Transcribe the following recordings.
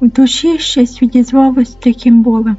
У душі щось відізвалось таким болем.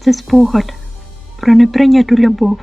Це спогад про неприйняту любов.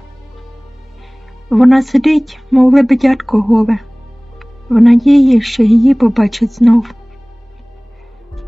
Вона сидить, мов лебедятко голе, в надії, що її побачить знов.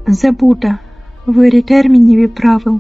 Забута, вирі термінів і правил,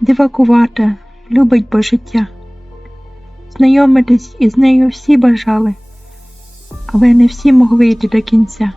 дивакувата, любить бо життя. Знайомитись із нею всі бажали, але не всі могли йти до кінця.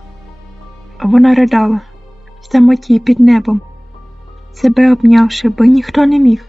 Вона ридала в самоті під небом, себе обнявши, бо ніхто не міг.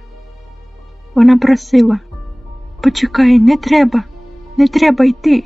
Вона просила Почекай, не треба, не треба йти.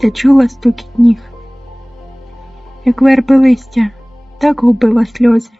Та чула стукіт ніг, як верби листя, так губила сльози.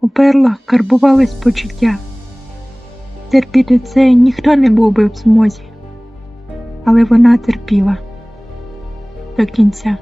У перлах карбувались почуття. Терпіти це ніхто не був би в змозі, але вона терпіла до кінця.